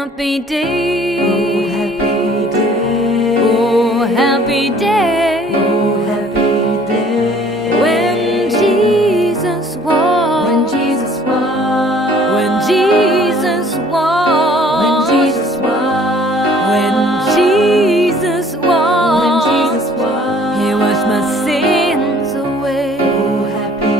happy oh, day. Oh, happy day. Oh, happy day. Oh, happy day. When Jesus walked. When Jesus walked. When Jesus walked. When Jesus walked. When Jesus walked. When Jesus walked. He was my savior.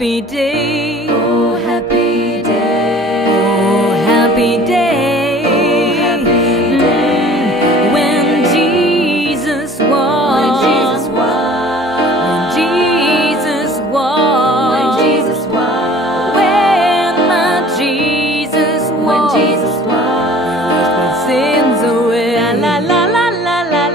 happy day. Oh, happy day. Oh, happy day.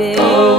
day.